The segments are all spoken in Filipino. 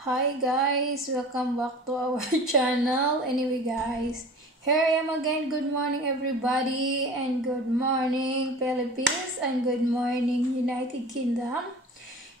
Hi guys, welcome back to our channel. Anyway guys, here I am again. Good morning everybody and good morning Philippines and good morning United Kingdom.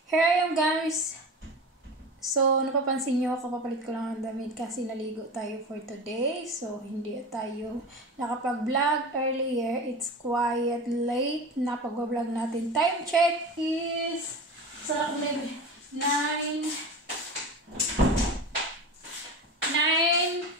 Here I am guys. So, napapansin nyo, kapapalit ko lang ang damit kasi naligo tayo for today. So, hindi tayo nakapag-vlog earlier. It's quiet late. Napag-vlog natin. Time check is... Sarap na 9... 9...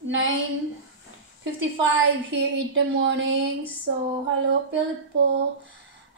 9.55 here in the morning. So, hello Philippo.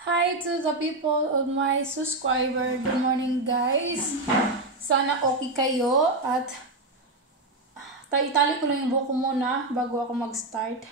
Hi to the people of my subscriber. Good morning guys. Sana okay kayo at tali ko lang yung buhok ko muna bago ako mag-start.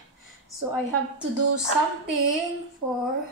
So, I have to do something for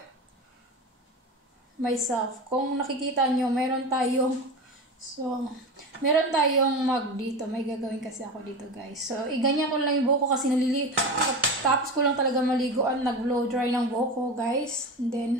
myself. Kung nakikita nyo, meron tayong So, meron tayong mag dito. May gagawin kasi ako dito, guys. So, iganyan ko lang yung buhok ko kasi nalili... Tapos ko lang talaga maligo at nag-blow dry ng buhok ko, guys. And then,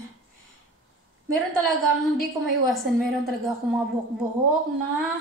meron talagang hindi ko maiwasan. Meron talaga akong mga buhok-buhok na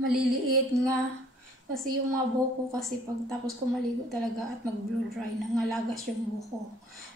maliliit nga. Kasi yung mga buhok ko kasi pag tapos ko maligo talaga at mag-blow dry, nangalagas yung buhok ko.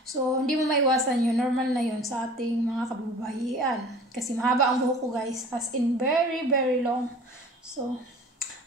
So, hindi mo maiwasan yun. Normal na yun sa ating mga kababayan. Kasi mahaba ang buhok ko guys. As in very, very long. So,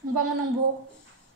ang bango ng buhok.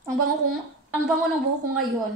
Ang bango, kong, ang bango ng buhok ko ngayon.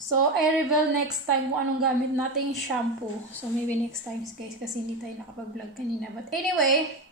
So, I reveal next time kung anong gamit nating shampoo. So, maybe next time guys kasi hindi tayo nakapag-vlog kanina. But anyway,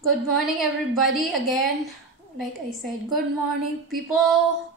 good morning everybody again like I said, good morning people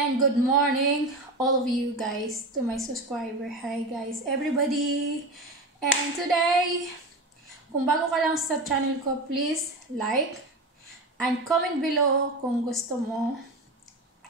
and good morning all of you guys to my subscriber. Hi guys, everybody. And today, kung bago ka lang sa channel ko, please like and comment below kung gusto mo.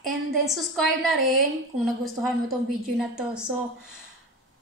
And then subscribe na rin kung nagustuhan mo tong video na to. So,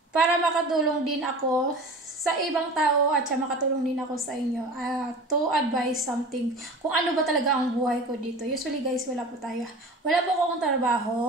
para makatulong din ako sa ibang tao at siya makatulong din ako sa inyo uh, to advise something kung ano ba talaga ang buhay ko dito. Usually guys, wala po tayo. Wala po akong trabaho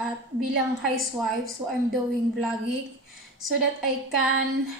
at bilang housewife, so I'm doing vlogging so that I can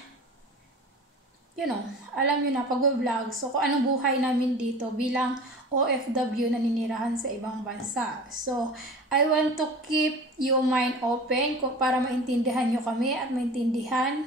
you know, alam nyo na, pag-vlog, so kung anong buhay namin dito bilang OFW na ninirahan sa ibang bansa. So, I want to keep your mind open para maintindihan nyo kami at maintindihan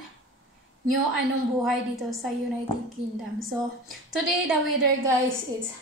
nyo anong buhay dito sa United Kingdom. So, today the weather guys is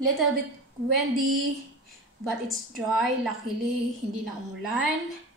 little bit windy but it's dry. Luckily, hindi na umulan.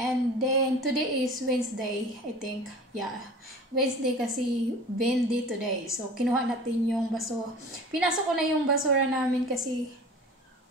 And then, today is Wednesday, I think. Yeah, Wednesday kasi windy today. So, kinuha natin yung baso. Pinasok ko na yung basura namin kasi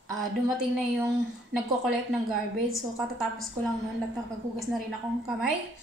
uh, dumating na yung nagko-collect ng garbage. So, katatapos ko lang noon. Nagpapaghugas na rin akong kamay.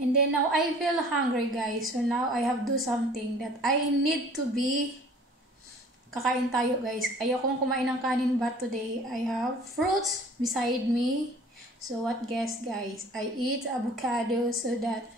And then now I feel hungry guys. So now I have do something that I need to be kakain tayo guys. Ayokong kumain ng kanin but today I have fruits beside me. So what guess guys? I eat avocado so that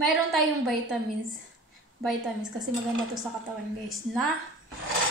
mayroon tayong vitamins. Vitamins kasi maganda to sa katawan guys na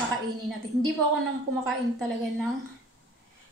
kakainin natin. Hindi po ako nang kumakain talaga ng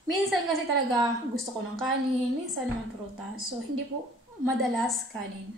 minsan kasi talaga gusto ko ng kanin, minsan naman prutas. So hindi po madalas kanin.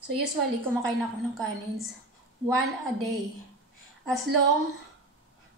So usually, kumakain ako ng kanins one a day. As long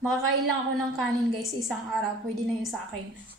makakain lang ako ng kanin guys isang araw, pwede na yun sa akin.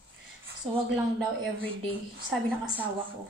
So wag lang daw everyday. Sabi ng asawa ko.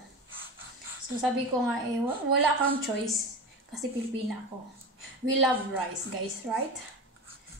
So sabi ko nga eh, wala kang choice kasi Pilipina ako. We love rice guys, right?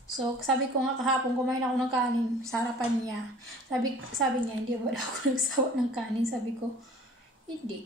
So, sabi ko nga kahapon kumain ako ng kanin sa harapan niya. Sabi, sabi niya, hindi ba ako nagsawa ng kanin? Sabi ko, hindi.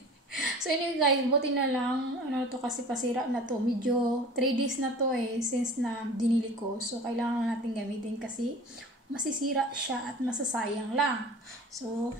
so anyway guys, buti na lang, ano to kasi pasira na to. Medyo 3 days na to eh, since na dinili ko. So kailangan natin gamitin kasi masisira siya at masasayang lang. So,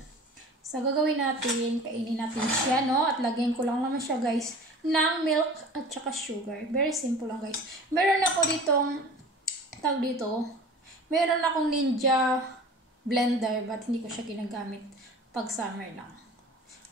sa gagawin natin, kainin natin siya, no? At lagyan ko lang naman siya, guys, ng milk at saka sugar. Very simple lang, guys. Meron ako ditong, tag dito, meron akong ninja blender, but hindi ko siya ginagamit pag summer lang.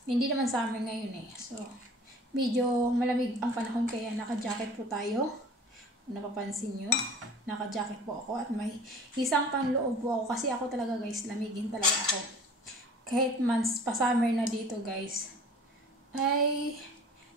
Hindi naman amin ngayon eh. So, medyo malamig ang panahon kaya naka-jacket po tayo. Napapansin nyo, naka-jacket po ako at may isang panloob po ako kasi ako talaga guys, lamigin talaga ako. Kahit months pa summer na dito guys, ay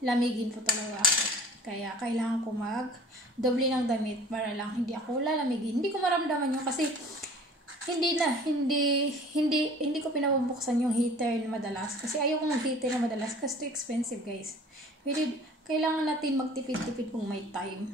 lamigin po talaga ako. Kaya kailangan ko mag doble ng damit para lang hindi ako lalamigin. Hindi ko maramdaman yun kasi hindi na, hindi, hindi, hindi ko pinabubuksan yung heater na madalas. Kasi ayaw ko mag-heater na madalas kasi too expensive guys. Pwede, kailangan natin magtipid-tipid kung may time.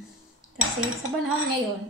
Kasi sa panahon ngayon,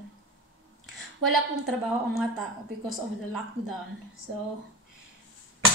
wala pong trabaho ang mga tao because of the lockdown. So,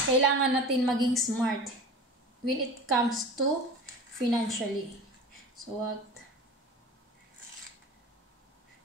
kailangan natin maging smart when it comes to financially. So, what?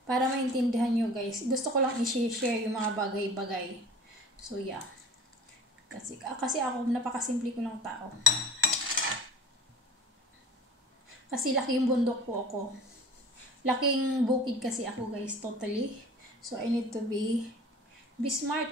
Para maintindihan nyo guys, gusto ko lang i-share yung mga bagay-bagay. So, yeah. Kasi, kasi ako, napakasimple ko lang tao. Kasi laking bundok po ako. Laking bukid kasi ako guys, totally. So, I need to be, be smart.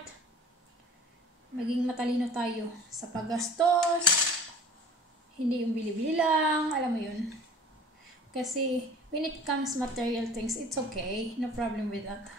Maging matalino tayo sa paggastos, hindi yung bili-bili lang, alam mo yun. Kasi, when it comes material things, it's okay. No problem with that.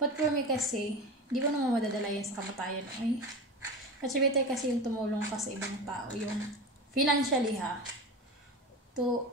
But for me kasi, di ba naman madadala yan sa kamatayan? Ay, kasi kasi yung tumulong ka sa ibang tao. Yung financially ha. To,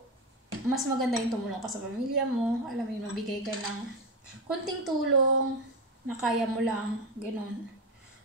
mas maganda yung tumulong ka sa pamilya mo. Alam mo yun, magbigay ka ng konting tulong na kaya mo lang. Ganun.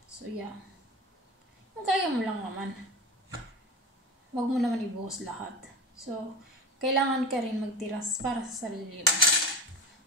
So, yeah. Yung kaya mo lang naman wag mo naman ibuhos lahat. So, kailangan ka rin magtiras para sa sarili mo.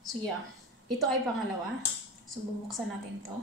So, yeah. Ito ay pangalawa. So, bubuksan natin to.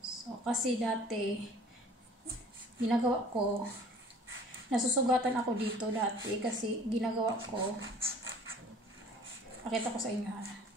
So, kasi dati, ginagawa ko, nasusugatan ako dito dati kasi ginagawa ko, pakita ko sa inyo ha.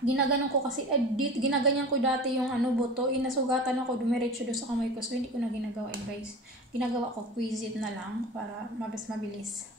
Ginaganon ko kasi, eh, dito, ginaganyan ko dati yung ano, buto, inasugatan ako, dumiretso doon sa kamay ko. So, hindi ko na ginagawa eh, guys ginagawa ko, quiz it na lang para mabis mabilis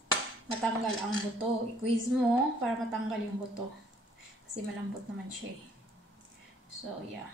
matanggal ang buto. I-quiz mo para matanggal yung buto. Kasi malambot naman siya eh. So, yeah.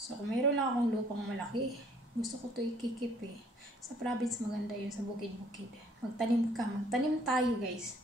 So, kung mayroon lang akong lupang malaki, gusto ko to ikikip eh. Sa province maganda yun, sa bukid-bukid. Magtanim ka, magtanim tayo guys.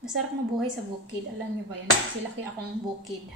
Masarap mabuhay sa bukid. Alam niyo ba yun? Kasi laki akong bukid.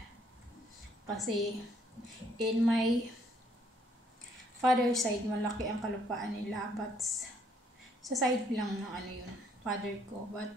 Kasi, in my father side, malaki ang kalupaan nila. But, sa side lang ng ano yun, father ko. But,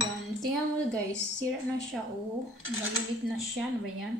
yan. Tingnan mo guys, sira na siya. Oh, bayuit na siya. Ano ba yan?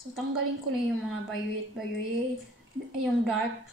So, tanggalin ko lang yung mga bayuit, bayuit. Yung dark,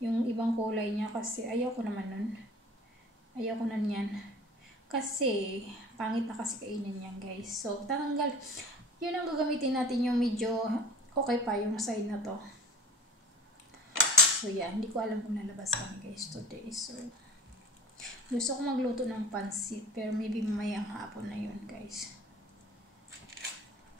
yung ibang kulay niya kasi ayaw ko naman nun. Ayaw ko na niyan. Kasi, pangit na kasi kainin yan guys. So, tanggal yun ang gagamitin natin yung medyo okay pa yung side na to. So yeah, hindi ko alam kung nalabas kami guys today. So, gusto ko magluto ng pansit pero maybe mamayang hapon na yun guys.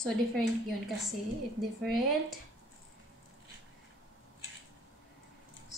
So, different yun kasi it different.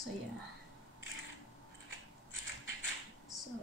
So, yeah. So,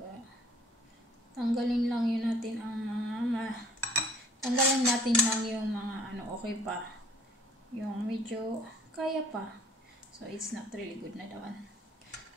tanggalin lang yun natin ang mga tanggalin natin lang yung mga ano okay pa yung medyo kaya pa. So it's not really good na dawan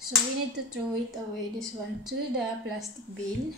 so we need to throw it away this one to the plastic bin.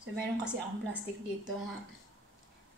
So meron kasi akong plastic dito nga.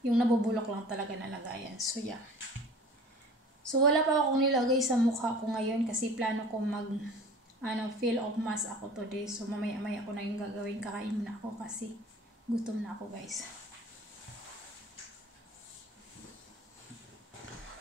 Yung nabubulok lang talaga na lagayan. So yeah so wala pa akong nilagay sa mukha ko ngayon kasi plano ko mag ano, fill of mask ako today. So, mamaya-maya ko na yung gagawin. Kakain na ako kasi gutom na ako, guys.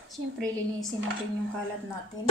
Siyempre, linisin natin yung kalat natin.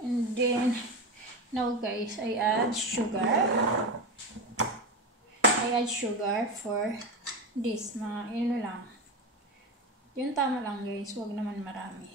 And then, now guys, I add sugar. I add sugar for this. Mga, ano lang. Yung tama lang guys, wag naman marami.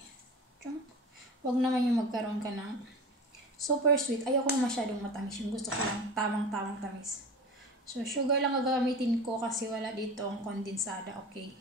Wag naman yung magkaroon ka ng super sweet. Ayoko na masyadong matamis. Yung gusto ko lang tamang-tamang tamis. So, sugar lang gagamitin ko kasi wala dito ang kondensada. Okay.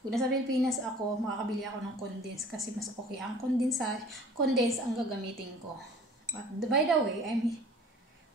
Kung nasa Pilipinas ako, makakabili ako ng condense kasi mas okay. Ang condense, condense ang gagamitin ko. But by the way, I'm,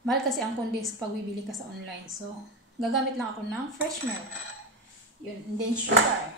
mahal kasi ang condense pag bibili ka sa online. So, gagamit lang ako ng fresh milk. Yun, and then sugar.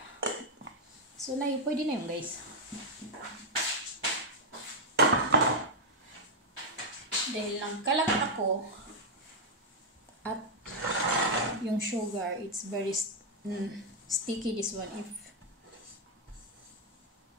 So, na pwede na yun guys. Dahil lang kalat ako at yung sugar, it's very mm, sticky this one if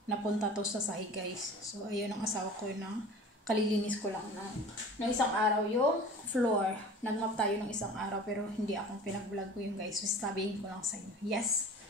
napunta to sa sahig guys. So, ayun ang asawa ko ng kalilinis ko lang ng, ng isang araw yung floor. Nagmap tayo ng isang araw pero hindi akong pinag-vlog ko yung guys. So, sabihin ko lang sa inyo. Yes!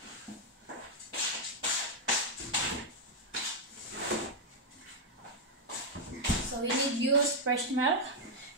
Need use fresh milk.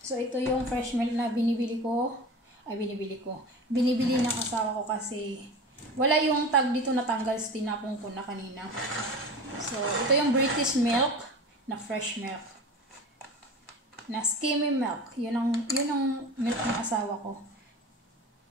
So, ito yung fresh milk na binibili ko. Ay, binibili ko. Binibili ng asawa ko kasi wala yung tag dito natanggal sa tinapong ko na kanina. So, ito yung British milk na fresh milk. Na skimmy milk. Yun ang, yun ang milk ng asawa ko.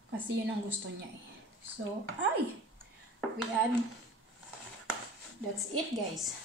Kasi yun ang gusto niya eh. So, ay! We add. That's it guys.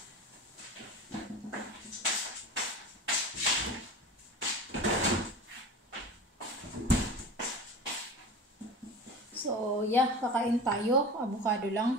So, yeah, kakain tayo. Avocado lang.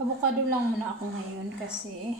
Avocado lang muna ako ngayon kasi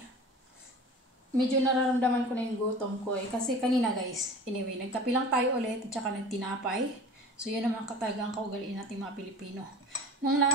medyo nararamdaman ko na yung gutom ko eh. Kasi kanina guys, anyway, nagkapi lang tayo ulit at saka nagtinapay. So, yun naman katalagang kaugaliin natin mga Pilipino. Nung na,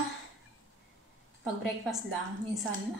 pag breakfast lang, minsan,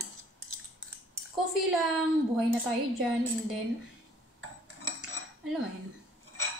coffee lang, buhay na tayo dyan, and then, alam mo yun,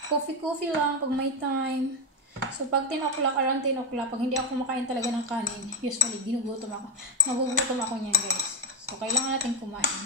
coffee-coffee lang pag may time. So, pag 10 o'clock, around 10 o'clock, pag hindi ako kumakain talaga ng kanin, usually, ginugutom ako. Nagugutom ako niyan, guys. So, kailangan natin kumain.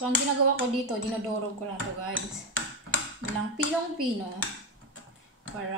So, ang ginagawa ko dito, dinodorog ko lang to guys. Ng pinong-pino. Para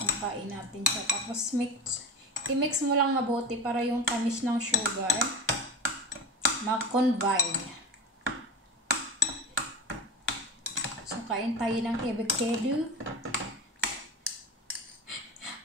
makain natin siya. Tapos, mix, i-mix mo lang mabuti para yung tamis ng sugar mag-combine. Kain tayo ng avocado.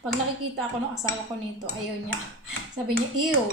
Pag nakikita ako ng asawa ko nito, ayaw niya. Sabi niya, ew.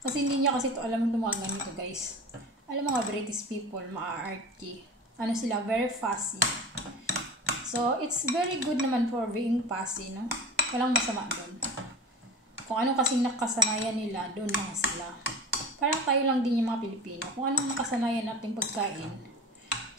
Kasi hindi niya kasi ito alam ng mga ganito, guys. Alam mga British people, mga-arty. Ano sila, very fussy. So, it's very good naman for being fussy, no? Walang masama doon. Kung ano kasing nakasanayan nila, doon lang sila. Parang tayo lang din yung mga Pilipino. Kung anong nakasanayan natin pagkain,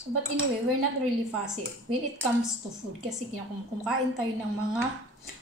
But anyway, we're not really fussy when it comes to food. Kasi kung kumakain tayo ng mga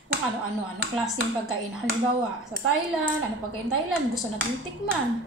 kung ano-ano, ano klaseng pagkain. Halimbawa, sa Thailand, ano pagkain Thailand, gusto natin tikman.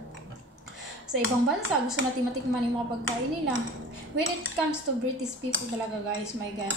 Sa ibang bansa, gusto natin matikman yung mga pagkain nila. When it comes to British people talaga guys, my God,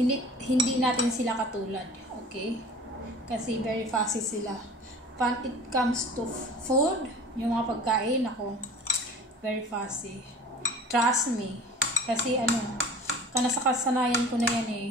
hindi, hindi natin sila katulad. Okay? Kasi very fussy sila. When it comes to food, yung mga pagkain, ako, very fussy. Trust me. Kasi ano, kana sa kasanayan ko na yan eh.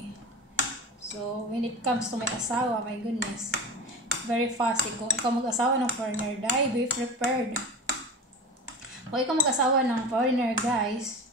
So, when it comes to my asawa, my goodness, very fussy. Kung ikaw mag-asawa ng foreigner, die, be prepared. Kung ikaw mag-asawa ng foreigner, guys,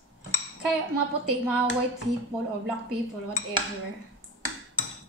kaya mga puti, mga white people or black people, whatever,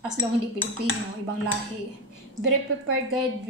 as long hindi Pilipino, ibang lahi, very prepared guide,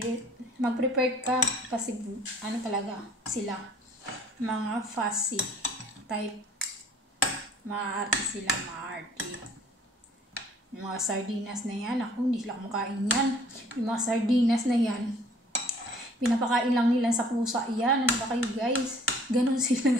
mag-prepare ka kasi ano talaga sila, mga fussy type. Maarte sila, maarte. Yung mga sardinas na yan, ako hindi sila kumakain yan. Yung mga sardinas na yan, pinapakain lang nila sa pusa yan. Ano ba kayo guys? Ganon sila.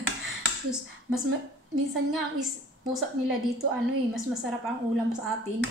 Sus, mas ma- minsan nga ang is pusa nila dito ano eh, mas masarap ang ulam sa atin.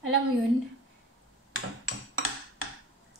Alam mo yun?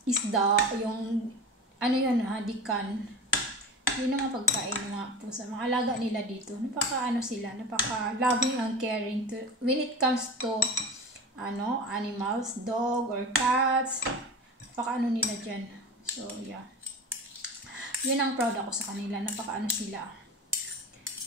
Isda, yung ano yun ha, dikan yun ang pagkain ng mga pusa. Mga alaga nila dito. Napaka ano sila, napaka loving and caring to when it comes to ano, animals, dog or cats. Napaka ano nila diyan. So, yeah. Yun ang proud ako sa kanila. Napaka ano sila.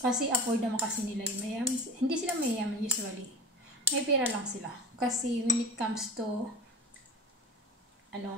Kasi afford naman kasi nila yung mayaman. Hindi sila mayaman usually. May pera lang sila. Kasi when it comes to ano,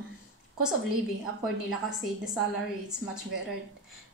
cost of living, afford nila kasi the salary is much better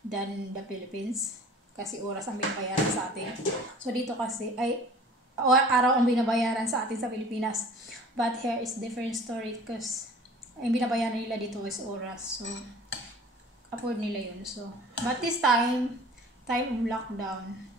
than the Philippines. Kasi oras ang binabayaran sa atin. So, dito kasi, ay, araw ang binabayaran sa atin sa Pilipinas. But here is different story because ang binabayaran nila dito is oras. So, afford nila yun. So, but this time, time of lockdown,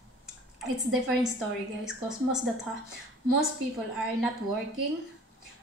it's different story guys. Because most the time, most people are not working.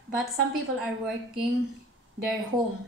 But some people are working their home.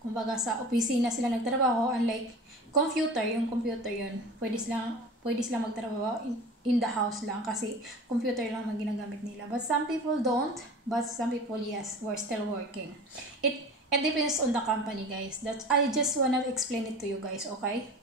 Kumbaga sa opisina sila nagtrabaho unlike computer, yung computer yun, pwede silang, pwede silang magtrabaho in, in the house lang kasi computer lang ang ginagamit nila. But some people don't, but some people, yes, we're still working. It, it depends on the company, guys. That I just wanna explain it to you guys, okay?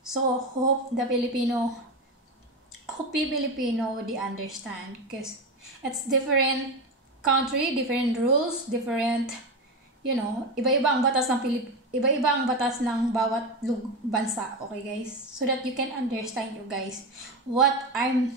So, hope the Filipino, hope the Filipino would understand because it's different country, different rules, different, you know, iba-iba ang batas ng Pilip, iba-iba ang batas ng bawat lug- bansa, okay guys? So that you can understand you guys what I'm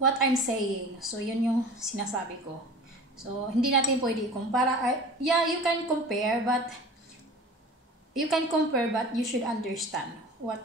what I'm saying. So yun yung sinasabi ko. So hindi natin pwede ikumpara. Uh, yeah, you can compare but you can compare but you should understand what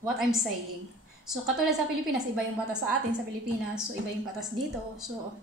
what I'm saying. So, katulad sa Pilipinas, iba yung batas sa atin sa Pilipinas. So, iba yung batas dito. So,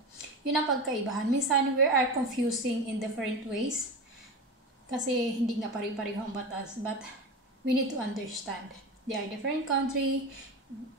yun ang pagkaibahan. Minsan, we are confusing in different ways. Kasi, hindi nga pari-pareho ang batas. But, we need to understand. They are different country.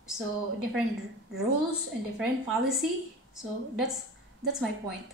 So, different rules and different policy. So, that's that's my point.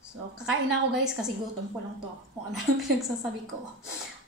So, kakain ako guys kasi gutom ko lang to. Kung ano yung pinagsasabi ko.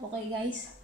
Okay guys?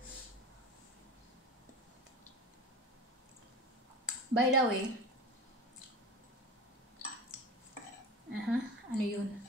By the way, uh-huh, ano yun?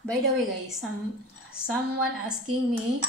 By the way guys, some, someone asking me,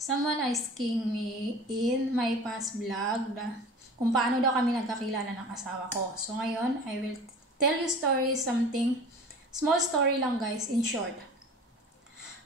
someone asking me in my past vlog na, kung paano daw kami nagkakilala ng asawa ko. So ngayon, I will tell you story, something, small story lang guys, in short.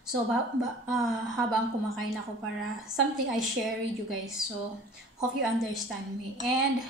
So, ba, ba, uh, habang kumakain ako para something I share with you guys. So, hope you understand me. And,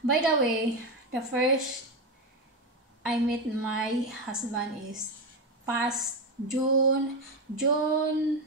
by the way, the first I met my husband is past June, June,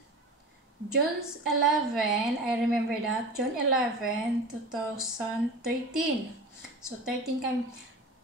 June 11, I remember that, June 11, 2013. So, 13 kami,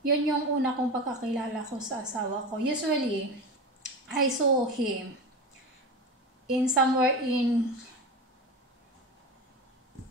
yun yung una kong pagkakilala ko sa asawa ko. Usually, I saw him in somewhere in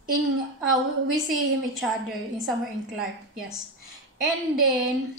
in uh, we see him each other in somewhere in Clark yes and then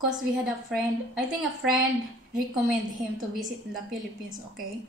cause we had a friend I think a friend recommend him to visit in the Philippines okay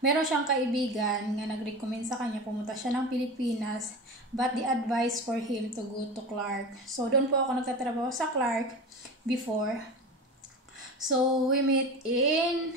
meron siyang kaibigan nga nag-recommend sa kanya pumunta siya ng Pilipinas but the advice for him to go to Clark so doon po ako nagtatrabaho sa Clark before So, we meet in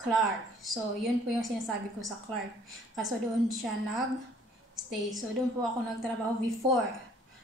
Clark. So, yun po yung sinasabi ko sa Clark. Kaso doon siya nag-stay. So, doon po ako nagtrabaho before.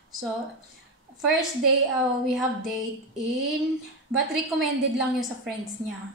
So, first day, uh, we have date in, but recommended lang yung sa friends niya.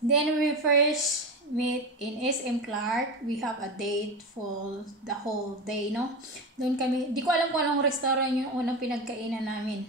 Then, we first meet in SM Clark. We have a date for the whole day, no? Doon kami, di ko alam kung anong restaurant yung unang pinagkainan namin.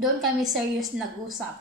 Doon kami serious nag-usap.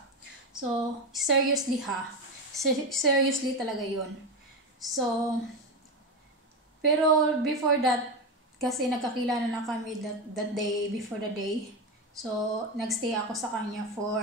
So, seriously ha. Seriously talaga yun. So, pero before that, kasi nagkakilala na kami that, that day, before the day. So, nagstay ako sa kanya for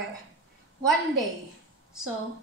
one day. So,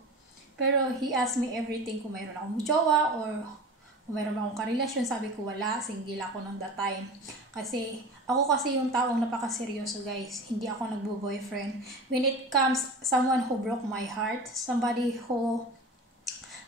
pero he asked me everything kung mayroon akong jowa or kung meron akong karelasyon, sabi ko wala, single ako ng that time. Kasi, ako kasi yung taong napakaseryoso guys, hindi ako nagbo-boyfriend. When it comes, someone who broke my heart, somebody who,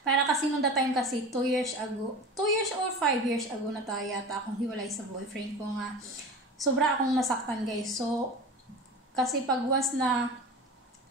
para kasi nung that time kasi, 2 years ago, 2 years or 5 years ago na tayo yata akong hiwalay sa boyfriend ko nga. Sobra akong nasaktan guys. So, kasi pag once na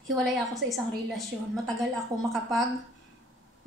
hiwalay ako sa isang relasyon, matagal ako makapag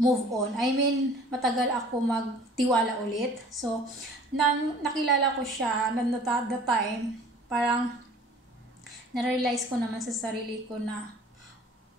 move on. I mean, matagal ako magtiwala ulit. So, nang nakilala ko siya, na the time, parang na-realize ko naman sa sarili ko na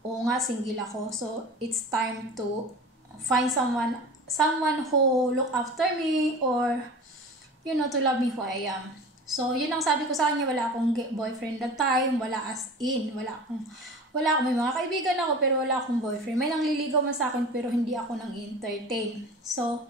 oo nga, single ako. So, it's time to find someone someone who look after me or you know, to love me who I am. So, yun ang sabi ko sa kanya, wala akong boyfriend that time, wala as in, wala akong wala akong, may mga kaibigan ako pero wala akong boyfriend. May nangliligaw man sa akin pero hindi ako nang entertain. So,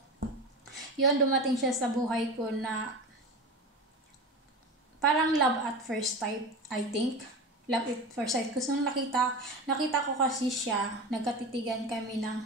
yun, dumating siya sa buhay ko na parang love at first sight, I think. Love at first sight. Kasi nung nakita, nakita ko kasi siya, nagkatitigan kami ng,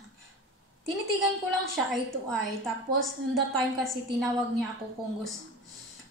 tinitigan ko lang siya eye to eye. Tapos, nung that time kasi tinawag niya ako kung gusto,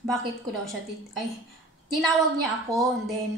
bakit ko daw siya, tit ay, tinawag niya ako, and then,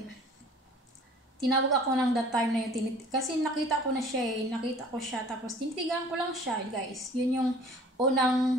tinawag ako ng that time na yun. Tinit- kasi nakita ko na siya eh. Nakita ko siya. Tapos tinitigan ko lang siya, guys. Yun yung unang,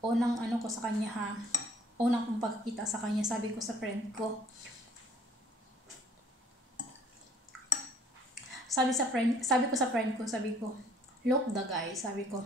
unang ano ko sa kanya ha. Unang kong pagkita sa kanya. Sabi ko sa friend ko. Sabi sa friend, sabi ko sa friend ko, sabi ko, look the guy, sabi ko.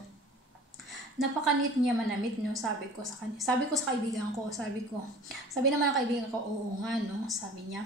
Napakanit niya manamit no? Sabi ko sa kanya sabi ko sa kaibigan ko sabi ko sabi naman ng kaibigan ko oo nga no? Sabi niya.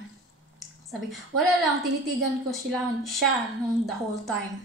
Sabi wala lang tinitigan ko sila siya nung the whole time.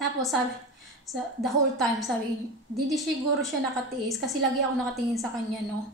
Tapos sabi sa the whole time sabi di di siguro siya nakatiis kasi lagi ako nakatingin sa kanya no?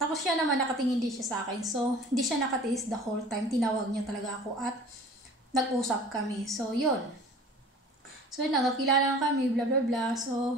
Tapos siya naman nakatingin din siya sa akin. So hindi siya nakatiis the whole time. Tinawag niya talaga ako at nag-usap kami. So yun So, yun, nagkakilala kami, bla bla bla. So,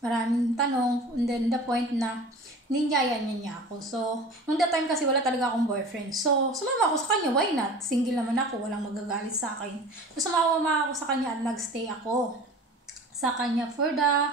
maraming tanong. And then, the point na, ninyayan niya niya ako. So, nung that time kasi wala talaga akong boyfriend. So, sumama ako sa kanya. Why not? Single naman ako. Walang magagalit sa akin. So, sumama ako sa kanya at nagstay ako sa kanya for the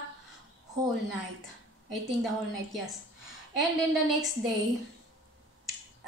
whole night. I think the whole night, yes. And then the next day,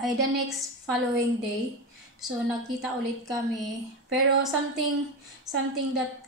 ay the next following day, so nagkita ulit kami. Pero something, something that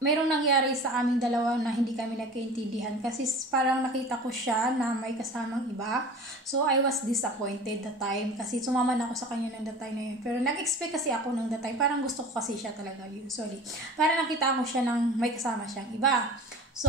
merong nangyari sa aming dalawa na hindi kami nagkaintindihan kasi parang nakita ko siya na may kasamang iba. So, I was disappointed the time kasi sumama na ako sa kanya ng time na yun. Pero nag-expect kasi ako ng time. Parang gusto ko kasi siya talaga usually. Parang nakita ko siya ng may kasama siyang iba. So,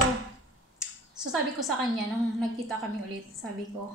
so sabi ko sa kanya nung nagkita kami ulit, sabi ko,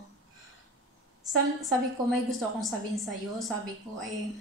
sabi ko may gusto akong sabihin sa iyo. Sabi ko ay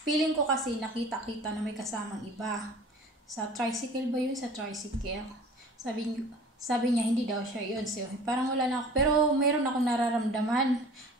feeling ko kasi nakita-kita na may kasamang iba sa tricycle ba yun? Sa tricycle. Sabi, sabi niya, hindi daw siya yun. So, parang wala na ako. Pero meron akong nararamdaman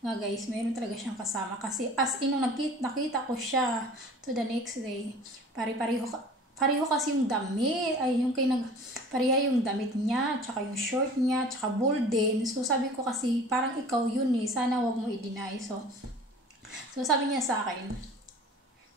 nga guys, meron talaga siyang kasama. Kasi as in, nung nakita, nakita ko siya to the next day, pari-pariho pareho kasi yung damit, ay yung kay nag, pareha yung damit niya, tsaka yung short niya, tsaka bold din. So, sabi ko kasi, parang ikaw yun eh, sana wag mo i-deny. So, so sabi niya sa akin,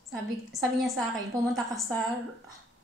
sabi, sabi niya sa akin, pumunta ka sa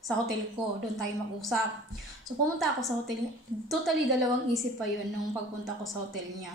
sa hotel ko, doon tayo mag-usap. So, pumunta ako sa hotel. Totally dalawang isip pa yun nung pagpunta ko sa hotel niya.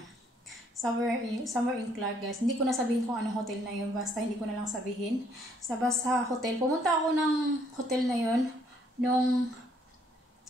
Somewhere in, somewhere in Clark, guys. Hindi ko na sabihin kung anong hotel na yun. Basta hindi ko na lang sabihin. Sa basta hotel. Pumunta ako ng hotel na yun nung,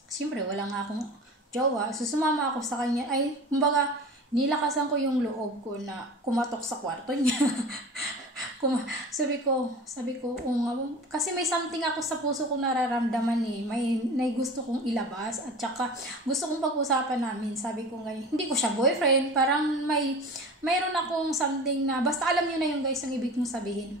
siyempre, wala nga akong jowa. So, sumama ako sa kanya. Ay, kumbaga, nilakasan ko yung loob ko na kumatok sa kwarto niya. Kung, sabi ko, sabi ko, um, kasi may something ako sa puso kong nararamdaman eh. May, may gusto kong ilabas at saka gusto kong pag-usapan namin. Sabi ko ngayon, hindi ko siya boyfriend. Parang may, mayroon akong something na, basta alam niyo na yung guys ang ibig mong sabihin.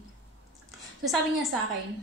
So sabi niya sa akin,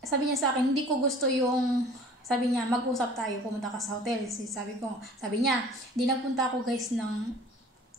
sabi niya sa akin, hindi ko gusto yung sabi niya, mag-usap tayo, pumunta ka sa hotel. Sabi ko, sabi niya, di nagpunta ako guys ng,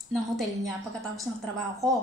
ng hotel niya pagkatapos ng trabaho ko.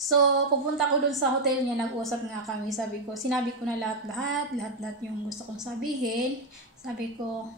So, pupunta ko dun sa hotel niya, nag-usap nga kami. Sabi ko, sinabi ko na lahat-lahat, lahat-lahat yung gusto kong sabihin. Sabi ko,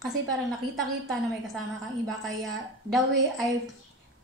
kasi parang nakita-kita na may kasama kang iba, kaya the way I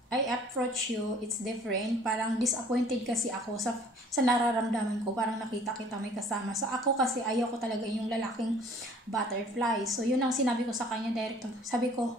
I approach you, it's different. Parang disappointed kasi ako sa, sa nararamdaman ko. Parang nakita-kita may kasama. So, ako kasi ayaw ko talaga yung lalaking butterfly. So, yun ang sinabi ko sa kanya direct. Sabi ko,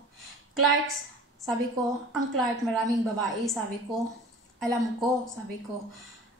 Clarks, sabi ko, ang Clark, maraming babae. Sabi ko, alam ko, sabi ko,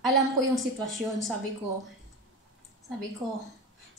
alam ko yung sitwasyon, sabi ko, sabi ko,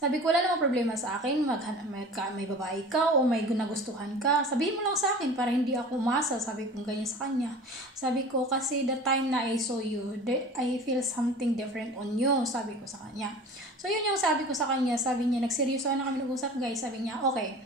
sabi ko, wala namang problema sa akin, mag, may, may babae ka o may nagustuhan ka, sabihin mo lang sa akin para hindi ako umasa, sabi ko ganyan sa kanya. Sabi ko, kasi the time na I saw you, I feel something different on you, sabi ko sa kanya. So, yun yung sabi ko sa kanya, sabi niya, nagseryoso na kami nag-usap guys, sabi niya, okay,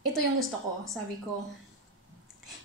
ito yung gusto ko, sabi ko,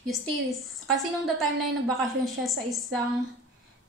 with, kasi nung the time na yun, nagbakasyon siya sa isang,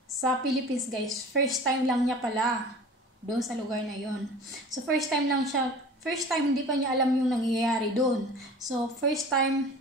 sa Philippines guys, first time lang niya pala, doon sa lugar na yon So, first time lang siya, first time hindi pa niya alam yung nangyayari doon. So, first time,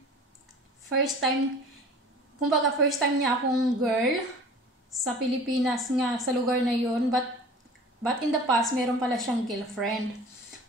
first time, kumbaga first time niya akong girl sa Pilipinas nga, sa lugar na yon but, but in the past, meron pala siyang girlfriend.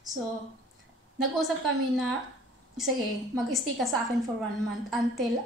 So, nag-usap kami na sige, mag-stay ka sa akin for one month until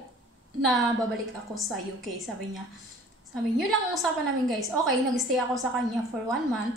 na babalik ako sa UK, sabi niya. Sabi, yun lang ang usapan namin guys. Okay, nag-stay ako sa kanya for one month.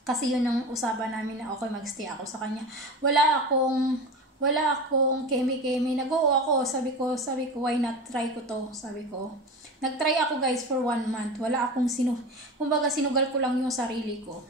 Kasi yun ang usapan namin na okay, mag-stay ako sa kanya. Wala akong, wala akong kemi-kemi. Nag-oo ako. Sabi ko, sabi ko, why not try ko to? Sabi ko. Nag-try ako guys for one month. Wala akong sinu, kumbaga sinugal ko lang yung sarili ko.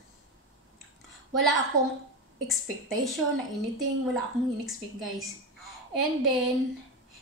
Wala akong expectation na anything. Wala akong in-expect guys. And then,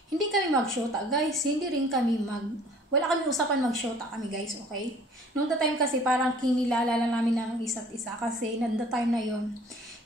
hindi kami mag-shota guys. Hindi rin kami mag... Wala kami usapan mag-shota kami guys, okay? Noong the time kasi parang kinilala lang namin ng isa't isa kasi noong the time na yon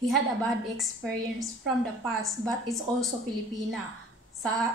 he had a bad experience from the past but it's also Filipina. Sa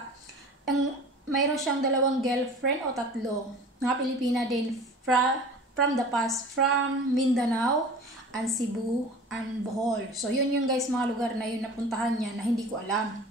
ang mayroon siyang dalawang girlfriend o tatlo mga Pilipina din fra, from the past from Mindanao and Cebu and Bohol. So yun yung guys mga lugar na yun napuntahan niya na hindi ko alam.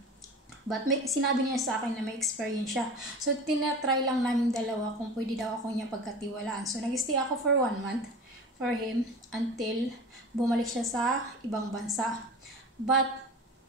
But may, sinabi niya sa akin na may experience siya. So, tinatry lang namin dalawa kung pwede daw ako niya pagkatiwalaan. So, nag-stay ako for one month for him until bumalik siya sa ibang bansa. But,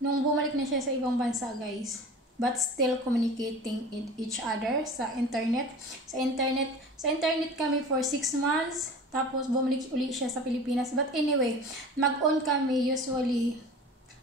nung bumalik na siya sa ibang bansa, guys, but still communicating in each other sa internet. Sa internet, sa internet kami for 6 months, tapos bumalik uli siya sa Pilipinas. But anyway, mag-on kami usually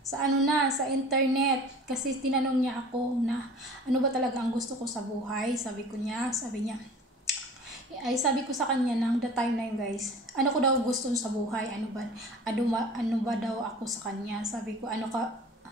sa ano na, sa internet. Kasi tinanong niya ako na ano ba talaga ang gusto ko sa buhay. Sabi ko niya, sabi niya, ay sabi ko sa kanya nang the time na yun guys, ano ko daw gusto sa buhay, ano ba, ano ano ba daw ako sa kanya. Sabi ko, ano ka,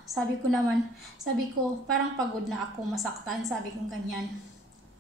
sabi ko naman, sabi ko, parang pagod na ako masaktan, sabi ko ganyan.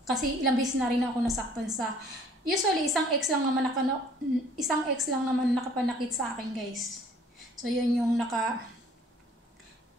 Kasi ilang beses na rin ako nasaktan sa, usually isang ex lang naman nakano, isang ex lang naman nakapanakit sa akin guys. So yun yung naka,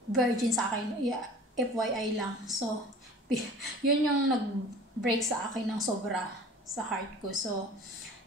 virgin sa akin. Yeah, FYI lang. So, yun yung nag-break sa akin ng sobra sa heart ko. So,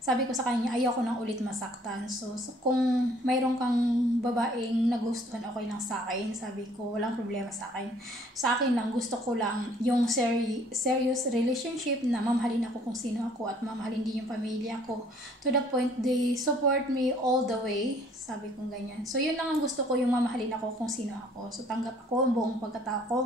sabi ko sa kanya, ayoko nang ulit masaktan. So, so kung mayroon kang babaeng nagustuhan, okay lang sa akin. Sabi ko, walang problema sa akin. Sa akin lang, gusto ko lang yung seri- serious relationship na mamahalin ako kung sino ako at mamahalin din yung pamilya ko. To the point, they support me all the way. Sabi ko ganyan. So, yun lang ang gusto ko, yung mamahalin ako kung sino ako. So, tanggap ako ang buong pagkatao ko.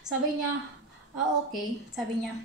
Sabi niya, ah, okay. Sabi niya,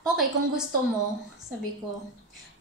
okay, kung gusto mo, sabi ko,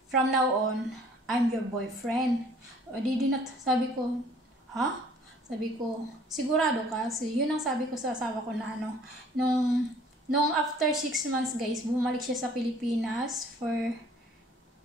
from now on, I'm your boyfriend. O di din at sabi ko, ha? Sabi ko, sigurado ka? So, yun ang sabi ko sa asawa ko na ano, nung, nung after 6 months guys, bumalik siya sa Pilipinas for,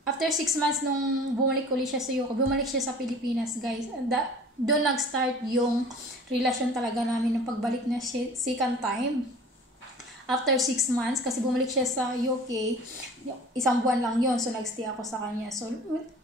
after 6 months nung bumalik ulit siya sa Yoko, bumalik siya sa Pilipinas guys. Da, doon nag-start yung relasyon talaga namin ng pagbalik na second time after 6 months, kasi bumalik siya sa UK, isang buwan lang yon so nagstay ako sa kanya. So,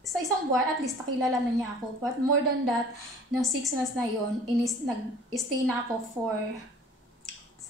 sa isang buwan, at least nakilala na niya ako. But more than that, ng 6 months na yon inis, nag-stay na ako for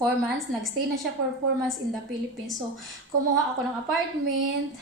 4 months. Nagstay na siya for 4 months in the Philippines. So, kumuha ako ng apartment,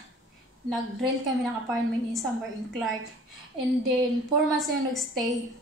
nag-rent kami ng apartment in somewhere in Clark. And then, 4 months na yung nagstay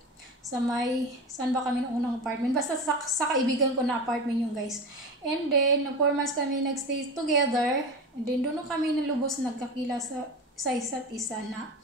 sa may, saan ba kami ng unang apartment? Basta sa, sa kaibigan ko na apartment yung guys. And then, na 4 months kami nagstay together. And then, doon kami nalubos nagkakila sa, sa isa't isa na,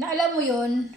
na alam mo yon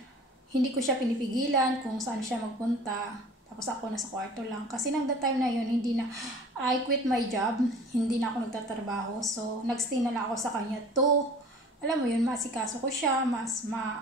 hindi ko siya pinipigilan kung saan siya magpunta. Tapos ako nasa kwarto lang. Kasi nang the time na yon hindi na, I quit my job. Hindi na ako nagtatrabaho. So, nagstay na lang ako sa kanya to, alam mo yun, masikaso ko siya, mas ma,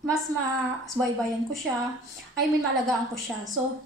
mas masbaybayan ko siya. I mean, malagaan ko siya. So,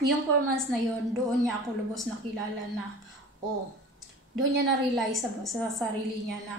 yung 4 months na yon doon niya ako lubos nakilala na, oh, doon niya na-realize sa, sa sarili niya na,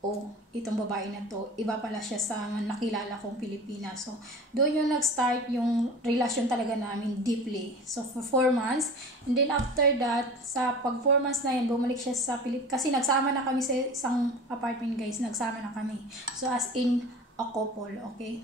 oh, itong babae na to, iba pala siya sa nakilala kong Pilipina. So, doon yung nag-start yung relasyon talaga namin deeply. So, for 4 months. And then after that, sa pag 4 months na yan, bumalik siya sa Pilip. Kasi nagsama na kami sa isang apartment, guys. Nagsama na kami. So, as in a couple, okay?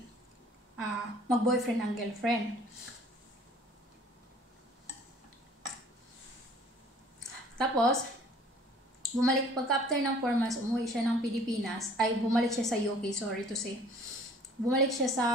Uh, mag-boyfriend and girlfriend. Tapos, bumalik, pagka after ng 4 months, umuwi siya ng Pilipinas, ay bumalik siya sa UK, sorry to say. Bumalik siya sa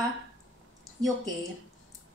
UK.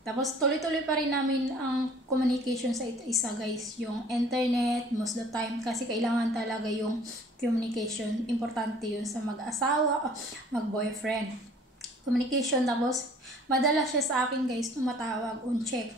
Tapos tuloy-tuloy pa rin namin ang communication sa isa guys, yung internet most the time kasi kailangan talaga yung communication. Importante yun sa mag-asawa, mag-boyfriend. Communication tapos madala siya sa akin guys tumatawag on check.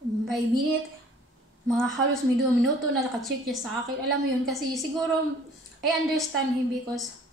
By minute, mga halos minuto na nakacheck niya sa akin. Alam mo yun, kasi siguro, I understand him because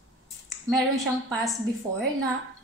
meron siyang past before na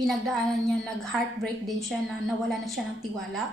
pinagdaanan niya, nag-heartbreak din siya na nawala na siya ng tiwala.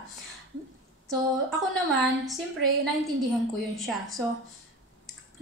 So, ako naman, siyempre, naintindihan ko yun siya. So,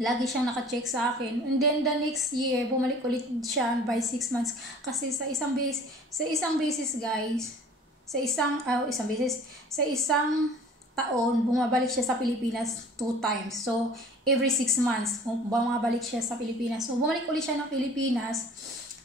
lagi siyang naka-check sa akin. And then, the next year, bumalik ulit siya by 6 months. Kasi sa isang base, sa isang basis, guys, sa isang, uh, isang basis, sa isang taon, bumabalik siya sa Pilipinas two times. So, every six months, bumabalik siya sa Pilipinas. So, bumalik ulit siya ng Pilipinas.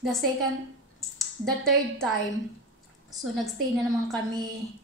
The second, the third time, So, nagstay na naman kami,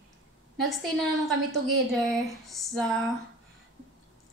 nagstay na naman kami together sa,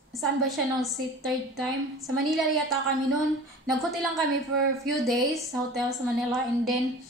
saan ba siya nung si third time? Sa Manila yata kami noon. Nag-hotel lang kami for few days sa hotel sa Manila and then,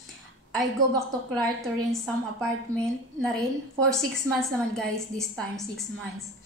I go back to Clark to rent some apartment na rin. For 6 months naman guys, this time 6 months.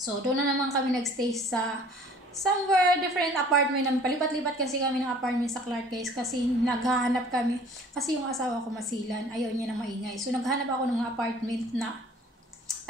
So, doon na naman kami nagstay sa somewhere different apartment namin. Palipat-lipat kasi kami ng apartment sa Clark guys kasi naghahanap kami. Kasi yung asawa ko masilan, ayaw niya ng maingay. So naghanap ako ng apartment na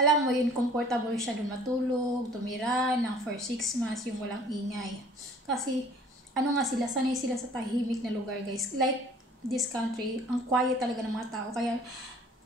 alam mo yun, comfortable siya doon matulog, tumira ng for 6 months yung walang ingay. Kasi ano nga sila, sanay sila sa tahimik na lugar guys. Like this country, ang quiet talaga ng mga tao. Kaya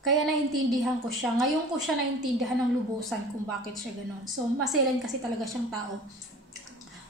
kaya naintindihan ko siya. Ngayon ko siya naintindihan ng lubusan kung bakit siya ganun. So, masilan kasi talaga siyang tao.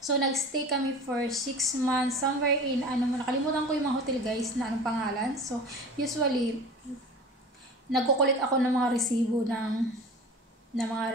So, nagstay kami for 6 months somewhere in, ano nakalimutan ko yung mga hotel guys na anong pangalan. So, usually, nagkukulit ako ng mga resibo ng, ng mga,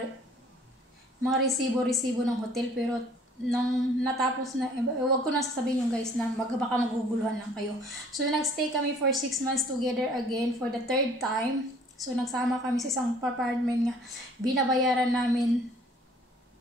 mga resibo-resibo ng hotel pero nang natapos na, eh, wag ko na sasabihin yung guys na mag, baka maguguluhan lang kayo. So, nagstay kami for 6 months together again for the third time. So, nagsama kami sa isang apartment nga. Binabayaran namin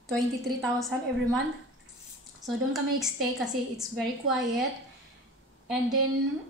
23,000 every month. So, doon kami stay kasi it's very quiet. And then,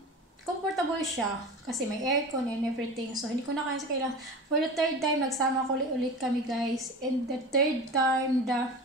comfortable siya kasi may aircon and everything. So, hindi ko na kasi kailangan. For the third time, nagsama ko ulit kami guys. And the third time, the,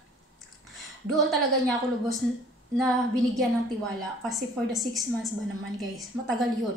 doon talaga niya ako lubos na binigyan ng tiwala. Kasi for the six months ba naman guys, matagal yun.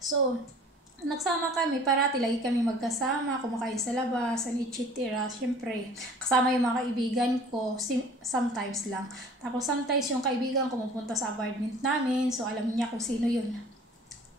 So, nagsama kami, parati lagi kami magkasama, kumakain sa labas, and etc. Siyempre, kasama yung mga kaibigan ko, sometimes lang. Tapos sometimes yung kaibigan ko pupunta sa apartment namin, so alam niya kung sino yun.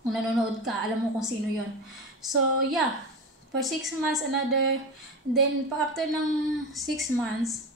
Kung nanonood ka, alam mo kung sino yun. So, yeah. For 6 months, another, then after ng 6 months,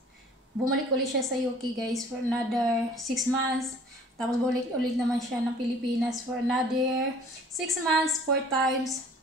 bumalik ulit siya sa UK guys for another 6 months. Tapos balik ulit naman siya ng Pilipinas for another 6 months, 4 times.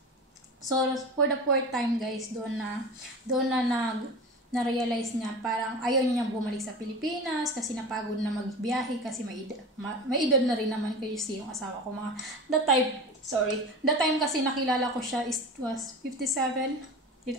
So, for the fourth time guys, doon na, doon na nag, na-realize niya parang ayaw niya bumalik sa Pilipinas kasi napagod na magbiyahe kasi may, ma, may edad na rin naman kasi yung asawa ko mga the time sorry the time kasi nakilala ko siya is was 57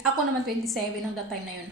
ako naman 27 nung that time na yun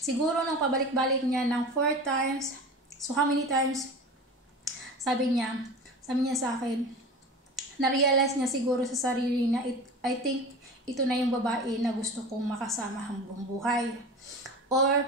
Siguro nung pabalik-balik niya ng four times, so how many times? Sabi niya, sabi niya sa akin, na-realize niya siguro sa sarili na it, I think ito na yung babae na gusto kong makasama hanggang buhay. Or,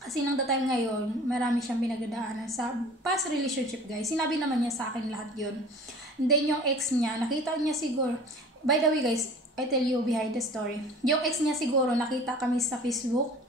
kasi nang the time ngayon, marami siyang pinagdadaanan sa past relationship guys. Sinabi naman niya sa akin lahat yon And then yung ex niya, nakita niya siguro, by the way guys, I tell you behind the story. Yung ex niya siguro, nakita kami sa Facebook,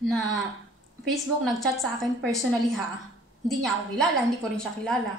na Facebook nag-chat sa akin personally ha. Hindi niya ako kilala, hindi ko rin siya kilala.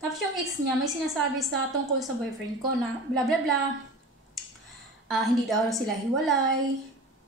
Tapos yung ex niya may sinasabi sa tungkol sa boyfriend ko na bla bla bla. Uh, hindi daw sila hiwalay.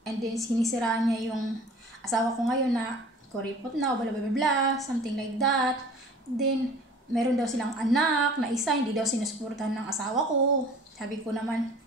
And then sinisiraan niya yung asawa ko ngayon na kuripot na, bla bla bla bla, something like that. Then meron daw silang anak na isa, hindi daw sinusuportahan ng asawa ko. Sabi ko naman,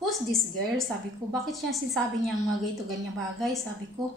who's this girl? Sabi ko, bakit siya sinasabi niyang mga ganito ganyang bagay? Sabi ko,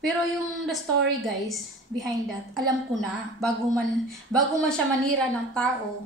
pero yung the story guys, behind that, alam ko na, bago man, bago man siya manira ng tao,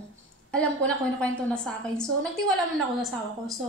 alam ko na kung kwento na sa akin. So, nagtiwala man ako sa asawa ko. So,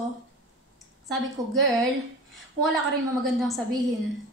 sabi ko, girl, kung wala ka rin magandang sabihin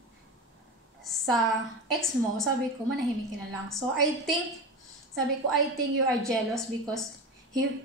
sa ex mo, sabi ko, manahimik na lang. So, I think, sabi ko, I think you are jealous because he,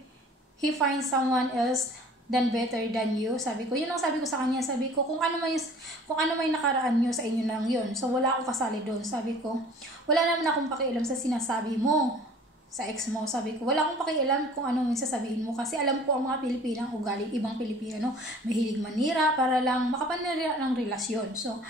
he finds someone else than better than you. Sabi ko, yun ang sabi ko sa kanya. Sabi ko, kung ano may, kung ano may nakaraan nyo sa inyo lang yun. So, wala akong kasali doon. Sabi ko, wala naman akong pakialam sa sinasabi mo sa ex mo. Sabi ko, wala akong pakialam kung ano yung sasabihin mo. Kasi alam ko ang mga Pilipinang ugali, ibang Pilipino, mahilig manira para lang makapanira ng relasyon. So,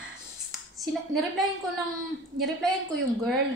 sina- nireplyan ko ng, nireplyan ko yung girl.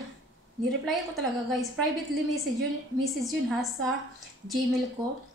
Nireplyan ko talaga guys. Privately message yun, message yun ha sa Gmail ko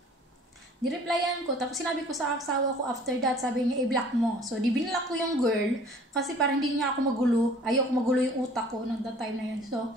Nireplyan ko, tapos sinabi ko sa asawa ko after that, sabi niya, i-block mo. So, di binlock ko yung girl, kasi parang hindi niya ako magulo. Ayoko magulo yung utak ko nung that time na yun. So,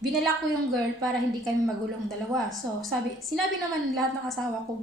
binala ko yung girl para hindi kami magulo ang dalawa. So, sabi, sinabi naman lahat ng asawa ko,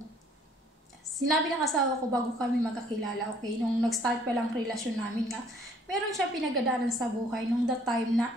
sinabi ng asawa ko bago kami magkakilala, okay, nung nag-start pa lang relasyon namin nga, meron siya pinagdadaanan sa buhay nung that time na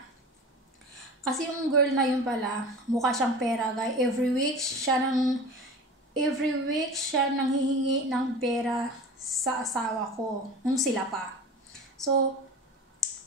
Kasi yung girl na yun pala, mukha siyang pera, guys. Every week, siya nang, every week, siya nang hihingi ng pera sa asawa ko. Nung sila pa. So,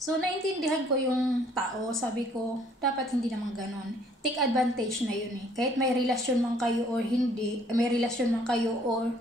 So, naintindihan ko yung tao. Sabi ko, dapat hindi naman ganon. Take advantage na yun eh. Kahit may relasyon man kayo or hindi, may relasyon man kayo or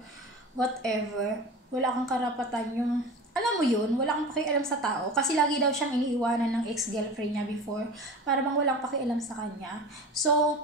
whatever, wala kang karapatan yung, alam mo yun, wala kang pakialam sa tao. Kasi lagi daw siyang iniiwanan ng ex-girlfriend niya before, para bang walang pakialam sa kanya. So,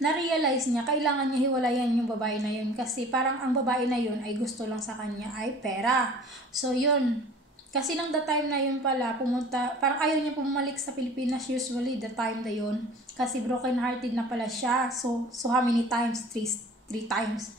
na-realize niya, kailangan niya hiwalayan yung babae na yun kasi parang ang babae na yun ay gusto lang sa kanya ay pera. So, yun, kasi nang the time na yun pala, pumunta, parang ayaw niya pumalik sa Pilipinas usually the time na yun. Kasi broken hearted na pala siya. So, so how many times? Three, three times.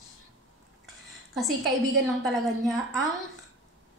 Kasi kaibigan lang talaga niya ang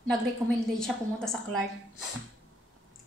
nag-recommend din siya pumunta sa Clark.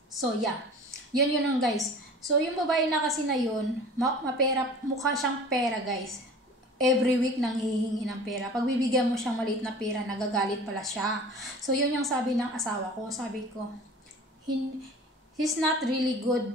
So, yeah. Yun yun ang guys. So, yung babae na kasi na yun, ma mapera, mukha siyang pera guys every week nang hihingi ng pera. Pag bibigyan mo siyang maliit na pera, nagagalit pala siya. So, yun yung sabi ng asawa ko. Sabi ko, he's not really good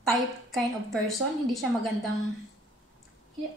type kind of person. Hindi siya magandang,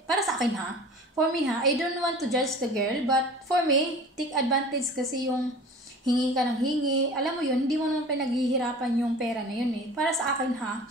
para sa akin ha. For me ha, I don't want to judge the girl, but for me, take advantage kasi yung hingi ka ng hingi. Alam mo yun, hindi mo naman pinaghihirapan yung pera na yun eh. Para sa akin ha.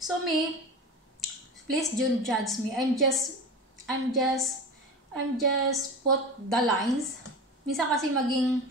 So me, please don't judge me. I'm just I'm just, I'm just put the lines. Minsan kasi maging,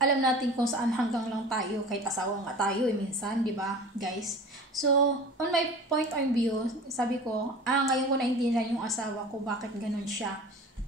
alam natin kung saan hanggang lang tayo, kahit asawa nga tayo eh, minsan, di ba, guys? So, on my point of view, sabi ko, ah, ngayon ko naintindihan yung asawa ko, bakit ganun siya.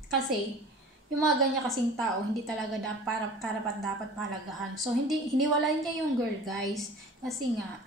Kasi, yung mga ganyan kasing tao, hindi talaga dapat para karapat dapat palagahan. So, hindi, hiniwalayan niya yung girl, guys. Kasi nga,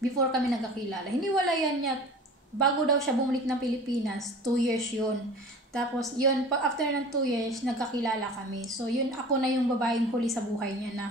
before kami nagkakilala, hiniwalayan niya bago daw siya bumalik ng Pilipinas, 2 years yun. Tapos, yun, pag after ng 2 years, nagkakilala kami. So, yun, ako na yung babaeng huli sa buhay niya na,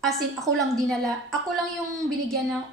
as in, ako lang dinala, ako lang yung binigyan ng,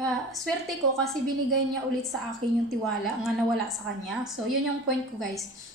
uh, swerte ko kasi binigay niya ulit sa akin yung tiwala nga nawala sa kanya. So, yun yung point ko, guys.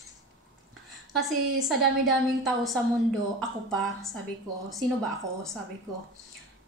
Kasi sa dami-daming tao sa mundo, ako pa, sabi ko, sino ba ako, sabi ko.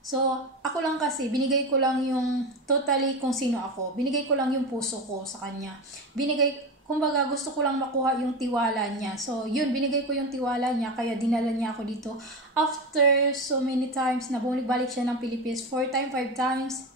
So, ako lang kasi, binigay ko lang yung totally kung sino ako. Binigay ko lang yung puso ko sa kanya. Binigay, kumbaga gusto ko lang makuha yung tiwala niya. So, yun, binigay ko yung tiwala niya, kaya dinala niya ako dito. After so many times na bumalik-balik siya ng Philippines, four times, five times,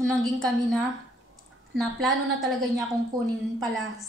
nangging kami na, na plano na talaga niya akong kunin pala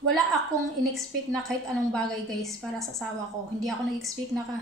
wala akong in-expect na kahit anong bagay guys para sa asawa ko. Hindi ako nag-expect na ka,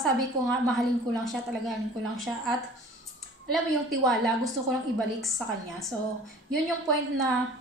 sabi ko nga mahalin ko lang siya, talaganin ko lang siya at alam mo yung tiwala, gusto ko lang ibalik sa kanya. So, yun yung point na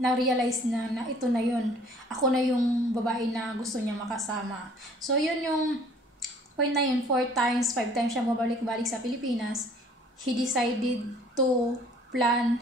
na-realize na na ito na yun. Ako na yung babae na gusto niya makasama. So, yun yung point na yun. Four times, five times siya mabalik-balik sa Pilipinas. He decided to plan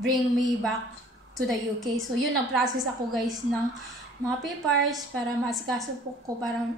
bring me back to the UK. So, yun, nag-process ako guys ng mga papers para maasikaso po ko para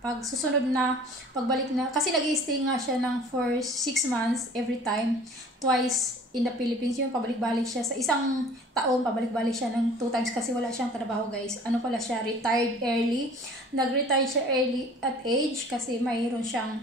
pag susunod na pagbalik na kasi nag stay nga siya ng for 6 months every time. Twice in the Philippines yung pabalik-balik siya sa isang taon pabalik-balik siya ng two times kasi wala siyang trabaho guys. Ano pala siya retired early. Nag-retire siya early at age kasi mayroon siyang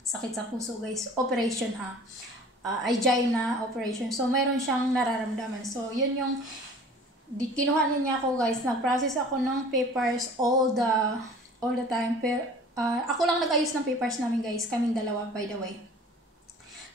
sakit sa puso guys. Operation ha uh, angina operation. So, mayroon siyang nararamdaman. So, yun yung di, kinuha niya ako guys. Nag-process ako ng papers all the all the time. Pero, uh, ako lang nag-ayos ng papers namin guys. Kaming dalawa by the way.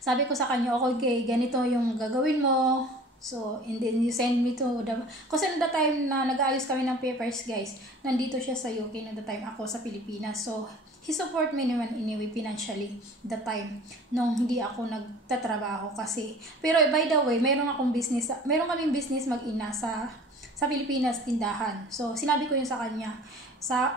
Sabi ko sa kanya, okay, ganito yung gagawin mo. So, and then you send me to the... Kasi the time na nag-ayos kami ng papers, guys, nandito siya sa UK, na the time ako sa Pilipinas. So, he support me naman anyway financially the time nung hindi ako nagtatrabaho kasi pero by the way meron akong business meron kaming business mag-ina sa sa Pilipinas tindahan so sinabi ko yun sa kanya sa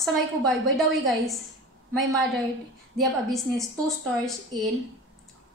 sa may kubay by the way guys my mother they have a business two stores in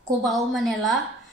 Cubao Manila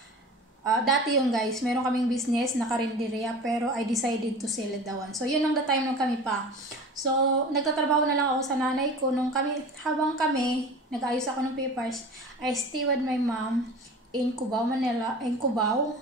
Uh, dati yung guys, meron kaming business na karinderya pero I decided to sell it the one. So yun ang the time nung kami pa. So nagtatrabaho na lang ako sa nanay ko nung kami habang kami nag-ayos ako ng papers. I stay with my mom in Cubao, Manila, in Cubao.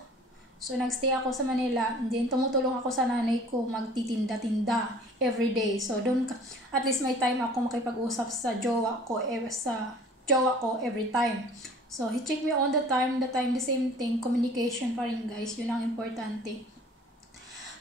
So nagstay ako sa Manila, and then tumutulong ako sa nanay ko magtitinda-tinda every day. So doon at least may time ako makipag-usap sa jowa ko eh, sa jowa ko every time. So, he check me all the time, the time, the same thing, communication pa rin guys, yun ang importante.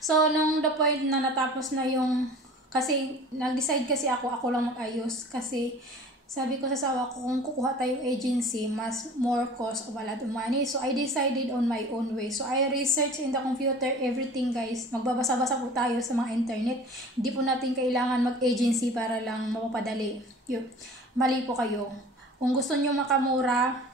So, nung the point na natapos na yung, kasi nag-decide kasi ako, ako lang mag-ayos, kasi sabi ko sa sawa ko, kung kukuha tayong agency, mas more cost of a lot of money. So, I decided on my own way. So, I research in the computer everything, guys. Magbabasa-basa po tayo sa mga internet. Hindi po natin kailangan mag-agency para lang mapapadali. Yun. Mali po kayo. Kung gusto nyo makamura,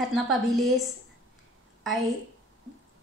at napabilis ay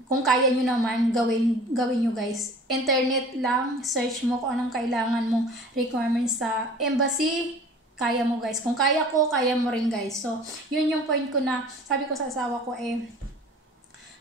kung kaya nyo naman gawin gawin nyo guys. Internet lang search mo kung anong kailangan mong requirements sa embassy kaya mo guys. Kung kaya ko kaya mo rin guys. So yun yung point ko na sabi ko sa asawa ko eh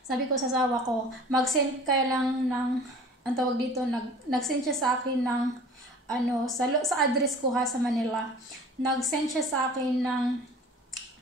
sabi ko sa asawa ko mag-send ka lang ng ang tawag dito nag nag-send siya sa akin ng ano sa sa address ko ha sa Manila. Nag-send siya sa akin ng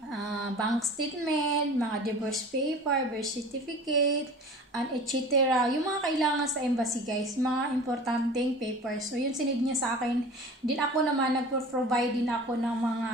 uh, bank statement, mga divorce paper, birth certificate, and etc. Yung mga kailangan sa embassy guys, mga importanteng papers. So yun sinid niya sa akin. Din ako naman nagpo-provide din ako ng mga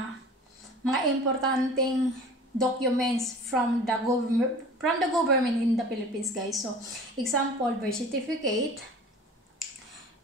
mga importanteng documents from the government from the government in the Philippines guys. So example birth certificate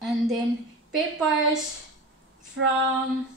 and then papers from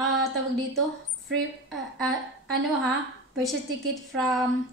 uh, tawag dito free uh, uh, ano ha, birth certificate from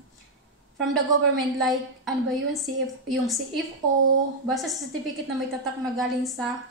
from the government like ano ba yun? CF yung CFO basta certificate na may tatak na galing sa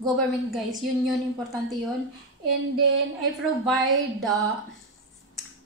government guys yun yun importante yun. And then I provide the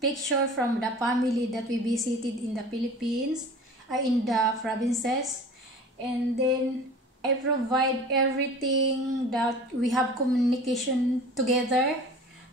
picture from the family that we visited in the Philippines uh, in the provinces. And then I provide everything that we have communication together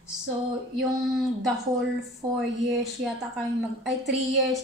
So, yung the whole 4 years yata kami mag, ay 3 years,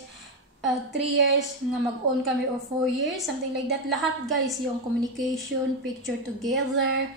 uh, 3 years nga mag-on kami or 4 years, something like that. Lahat guys, yung communication, picture together,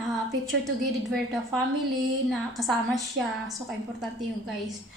uh, picture together with the family na kasama siya. So, ka-importante yung guys.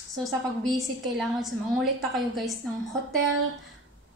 So, sa pag-visit, kailangan sa mangulekta kayo guys ng hotel,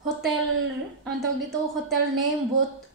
hotel, ang tawag dito, hotel name, both,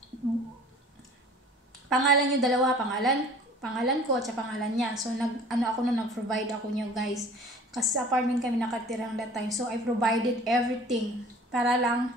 pangalan yung dalawa, pangalan pangalan ko at pangalan niya. So, nag, ano ako na nag-provide ako niyo guys. Kasi sa apartment kami nakatirang that time. So, I provided everything para lang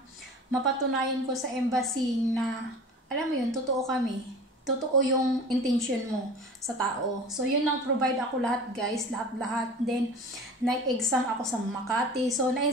mapatunayan ko sa embassy na, alam mo yun, totoo kami. Totoo yung intention mo sa tao. So, yun lang provide ako lahat guys. Lahat-lahat. Then, nag-exam ako sa Makati. So, na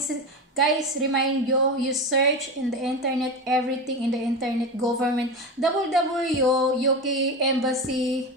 guys, remind you, you search in the internet, everything in the internet, government, www, Embassy,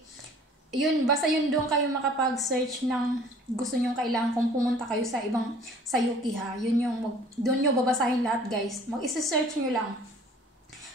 yun, basta yun doon kayo makapag-search ng gusto nyong kailangan kung pumunta kayo sa ibang, sa Yuki ha. Yun yung, doon nyo babasahin lahat guys. Mag-isa-search nyo lang.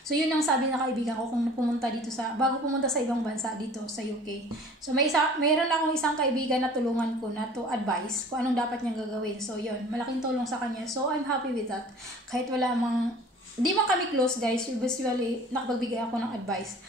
So yun ang sabi ng kaibigan ko kung pumunta dito sa, bago pumunta sa ibang bansa dito sa UK. So may isa, mayroon akong isang kaibigan na tulungan ko na to advice kung anong dapat niyang gagawin. So yun, malaking tulong sa kanya. So I'm happy with that. Kahit wala mang, di man kami close guys, usually nakapagbigay ako ng advice.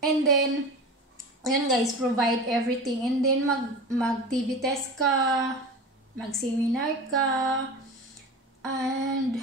And then, Ayan guys, provide everything. And then mag, mag TV test ka, mag seminar ka, and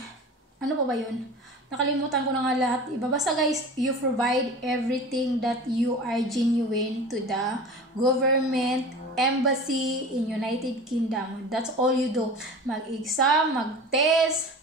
ano pa ba yun? Nakalimutan ko na nga lahat. Iba basta guys, you provide everything that you are genuine to the government, embassy in United Kingdom. That's all you do. Mag-exam, mag-test,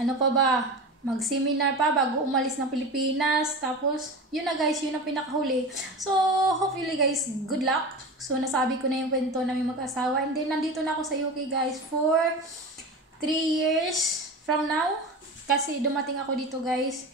ano pa ba? Mag-seminar pa bago umalis ng Pilipinas. Tapos, yun na guys, yun ang pinakahuli. So, hopefully guys, good luck. So, nasabi ko na yung kwento namin mag-asawa. And then, nandito na ako sa UK guys for 3 years from now. Kasi dumating ako dito guys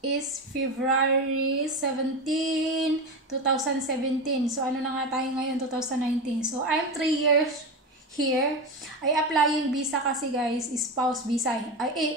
is February 17, 2017. So, ano na nga tayo ngayon, 2019. So, I'm 3 years here. I applying visa kasi guys, spouse visa. Ay, eh,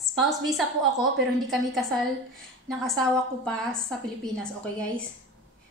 Spouse visa po ako, pero hindi kami kasal ng asawa ko pa sa Pilipinas. Okay, guys?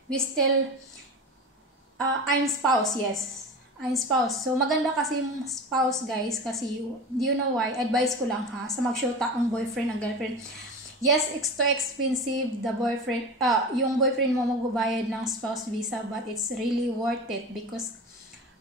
We still, uh, I'm spouse, yes. I'm spouse. So, maganda kasi yung spouse, guys, kasi you, do you know why? Advice ko lang, ha? Sa mag-shota ang boyfriend, ang girlfriend. Yes, it's too expensive, the boyfriend, uh, yung boyfriend mo magbabayad ng spouse visa, but it's really worth it because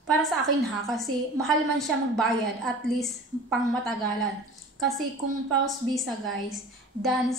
para sa akin ha, kasi mahal man siya magbayad, at least pang matagalan. Kasi kung spouse visa guys, dan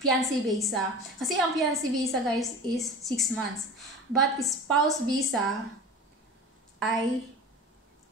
fiancé visa. Kasi ang fiancé visa guys is 6 months. But spouse visa ay 2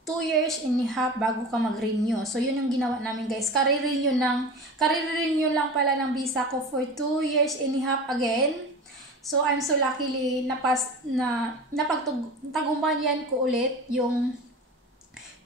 2 years and a half bago ka mag-renew. So, yun yung ginawa namin guys. Kare-renew ng, kare-renew lang pala ng visa ko for 2 years and a half again. So, I'm so luckily napas, na napagtagumpayan ko ulit yung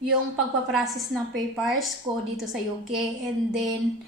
yung pagpaprocess ng papers ko dito sa UK and then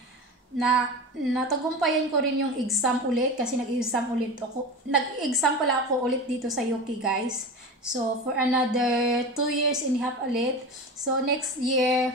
na natagumpayan ko rin yung exam ulit kasi nag-exam ulit ako nag-exam pala ako ulit dito sa UK guys. So for another 2 years and a half ulit. So next year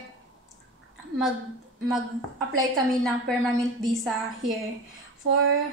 mag mag-apply kami ng permanent visa here. For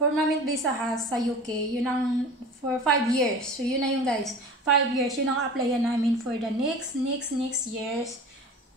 permanent visa ha sa UK yun ang for 5 years. So yun na yung guys. 5 years. Yun ang applyan namin for the next next next years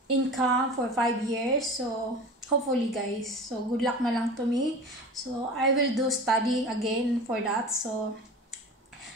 income for 5 years. So hopefully guys. So good luck na lang to me. So I will do studying again for that. So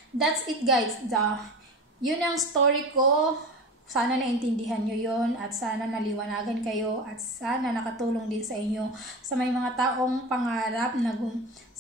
that's it guys. The yun ang story ko. Sana naintindihan nyo yon at sana naliwanagan kayo at sana nakatulong din sa inyo sa may mga taong pangarap na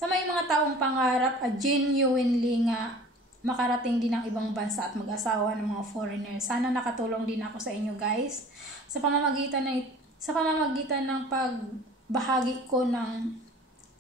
sa may mga taong pangarap at genuinely nga makarating din ng ibang bansa at mag-asawa ng mga foreigner. Sana nakatulong din ako sa inyo guys sa pamamagitan ng sa pamamagitan ng pagbahagi ko ng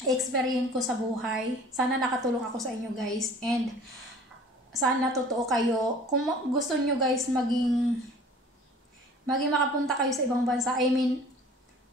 experience ko sa buhay. Sana nakatulong ako sa inyo guys and sana totoo kayo. Kung gusto nyo guys maging maging makapunta kayo sa ibang bansa, I mean,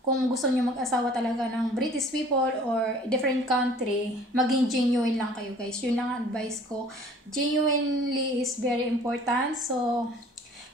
kung gusto nyo mag-asawa talaga ng British people or different country, maging genuine lang kayo guys. Yun lang advice ko. Genuinely is very important. So,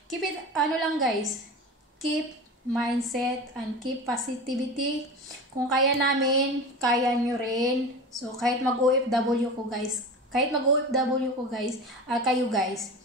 keep it, ano lang guys, keep mindset, and keep positivity. Kung kaya namin, kaya nyo rin. So, kahit mag-OFW ko guys, kahit mag-OFW ko guys, uh, kayo guys,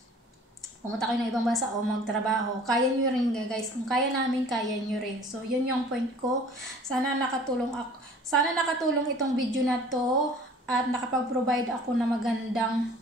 pumunta kayo ng ibang bansa o magtrabaho, kaya nyo rin guys. Kung kaya namin, kaya nyo rin. So, yun yung point ko. Sana nakatulong ako. Sana nakatulong itong video na to at nakapag-provide ako na magandang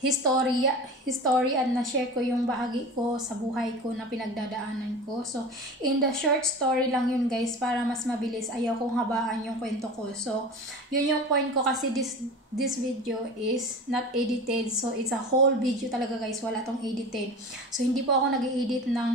historia, history at na-share ko yung bahagi ko sa buhay ko na pinagdadaanan ko. So, in the short story lang yun guys, para mas mabilis, ayaw kong habaan yung kwento ko. So, yun yung point ko kasi this, this video is not edited. So, it's a whole video talaga guys, wala tong edited. So, hindi po ako nag-edit ng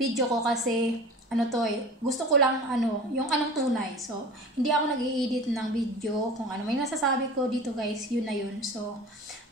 video ko kasi ano to eh, gusto ko lang ano, yung anong tunay. So, hindi ako nag-i-edit ng video kung ano may nasasabi ko dito guys, yun na yun. So,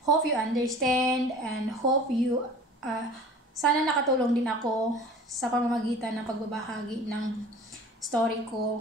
hope you understand and hope you uh, sana nakatulong din ako sa pamamagitan ng pagbabahagi ng story ko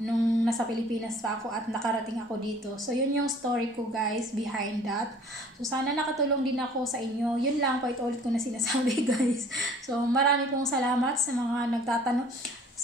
nung nasa Pilipinas pa ako at nakarating ako dito. So, yun yung story ko guys behind that. So, sana nakatulong din ako sa inyo. Yun lang po, ulit ko na sinasabi guys. So, marami pong salamat sa mga nagtatanong.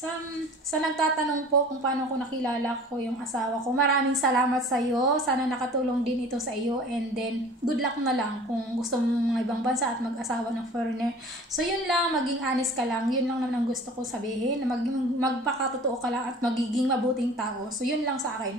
Sa, sa nagtatanong po kung paano ko nakilala ko yung asawa ko, maraming salamat sa iyo. Sana nakatulong din ito sa iyo and then good luck na lang kung gusto mo mga ibang bansa at mag-asawa ng foreigner. So yun lang, maging honest ka lang. Yun lang naman ang gusto ko sabihin. Mag, magpakatotoo ka lang at magiging mabuting tao. So yun lang sa akin.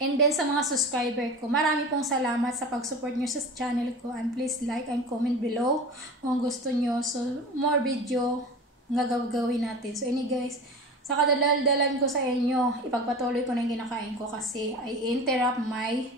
And then sa mga subscriber ko, marami pong salamat sa pag-support nyo sa channel ko. And please like and comment below kung gusto nyo. So more video gagawin natin. So, ini guys, sa kadaldalan ko sa inyo, ipagpatuloy ko na yung kinakain ko kasi I interrupt my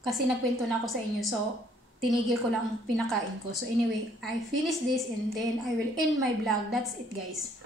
kasi nagkwento na ako sa inyo. So, tinigil ko lang pinakain ko. So, anyway, I finish this and then I will end my vlog. That's it, guys.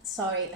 Sorry.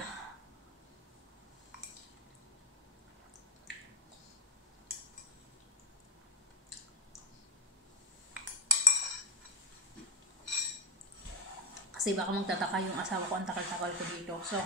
Kasi baka magtataka yung asawa ko ang takal-takal ko dito. So,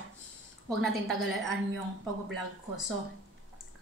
wag natin tagalaan yung pag-vlog ko. So,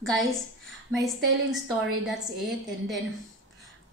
guys, my telling story, that's it. And then,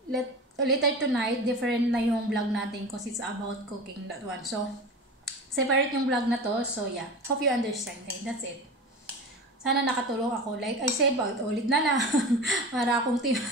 let, later tonight, different na yung vlog natin because it's about cooking, that one. So, separate yung vlog na to. So, yeah. Hope you understand. Okay, that's it. Sana nakatulong ako. Like I said, bakit ulit na lang. Para akong team.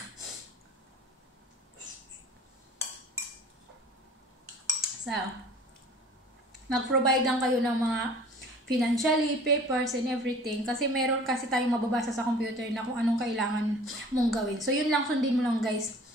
so, mag-provide lang kayo ng mga financially, papers, and everything. Kasi meron kasi tayong mababasa sa computer na kung anong kailangan mong gawin. So, yun lang sundin mo lang guys.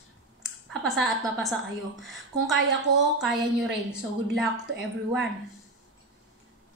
Papasa at papasa kayo. Kung kaya ko, kaya nyo rin. So, good luck to everyone.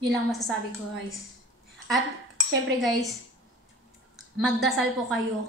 Yun lang masasabi ko guys. At, syempre guys, magdasal po kayo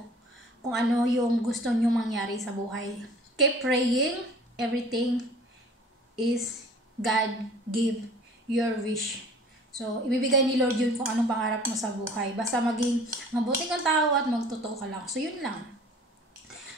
kung ano yung gusto nyo mangyari sa buhay. keep praying. Everything is God give your wish. So, ibibigay ni Lord yun kung anong pangarap mo sa buhay. Basta maging mabuting kang tao at magtotoo ka lang. So, yun lang.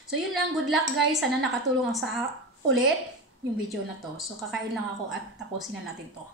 So, yun lang. Good luck guys. Sana nakatulong ang sa ulit yung video na to. So, kakain lang ako at tapusin na natin to.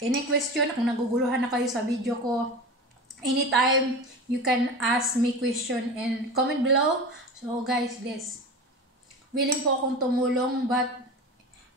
Any question, kung naguguluhan na kayo sa video ko, anytime you can ask me question and comment below. So guys, this. Willing po akong tumulong but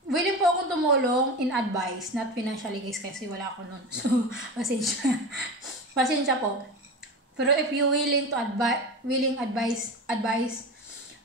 willing po akong tumulong in advice, not financially guys kasi wala ako nun. So, pasensya. pasensya po. Pero if you willing to advise, willing advice, advice,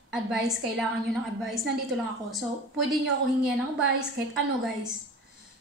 advice, kailangan nyo ng advice, nandito lang ako. So, pwede nyo ako hingyan ng advice, kahit ano guys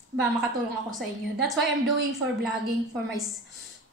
ba makatulong ako sa inyo. That's why I'm doing for vlogging for my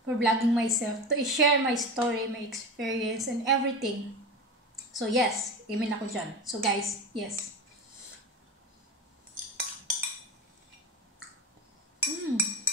for vlogging myself to share my story, my experience and everything. So yes, amen ako dyan. So guys, yes. Mm.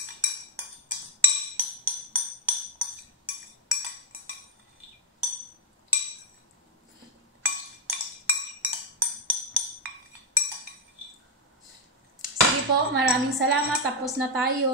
po, maraming salamat. Tapos na tayo.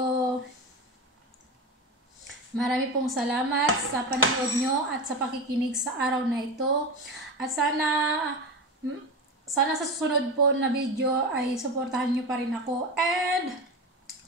Marami pong salamat sa panonood nyo at sa pakikinig sa araw na ito. At sana, mm, sana sa susunod po na video ay suportahan nyo pa rin ako. And,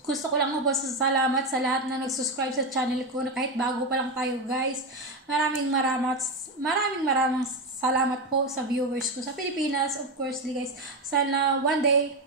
gusto ko lang po sa salamat sa lahat na nag-subscribe sa channel ko na kahit bago pa lang tayo guys. Maraming maraming maraming maraming salamat po sa viewers ko sa Pilipinas. Of course, guys, sana one day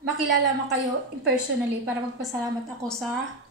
makilala mo kayo personally para magpasalamat ako sa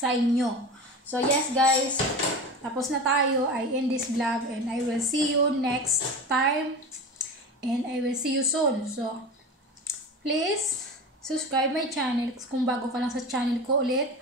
sa inyo. So yes guys, tapos na tayo. I end this vlog and I will see you next time and I will see you soon. So please subscribe my channel kung bago ka lang sa channel ko ulit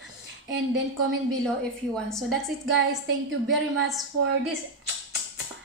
and then comment below if you want. So that's it guys. Thank you very much for this.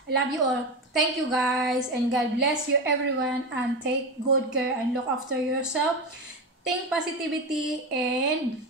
I love you all. Thank you guys and God bless you everyone and take good care and look after yourself. Think positivity and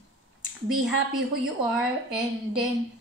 be happy who you are and then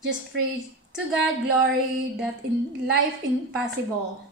just pray to God glory that in life impossible.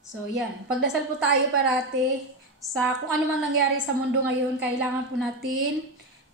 So yan, pagdasal po tayo parati sa kung ano mang nangyari sa mundo ngayon, kailangan po natin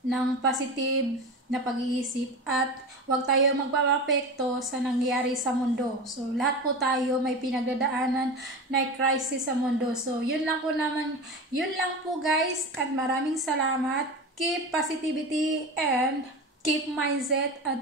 ng positive na pag-iisip at huwag tayo magpapapekto sa nangyayari sa mundo. So, lahat po tayo may pinagdadaanan na crisis sa mundo. So, yun lang po naman, yun lang po guys at maraming salamat. Keep positivity and keep mindset at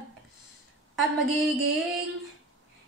at magiging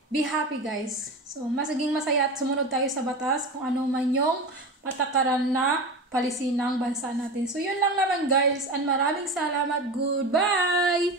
be happy guys. So, masaging masaya at sumunod tayo sa batas kung ano man yung patakaran na policy ng bansa natin. So, yun lang naman guys. And maraming salamat. Goodbye!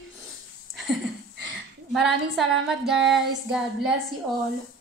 maraming salamat guys. God bless you all.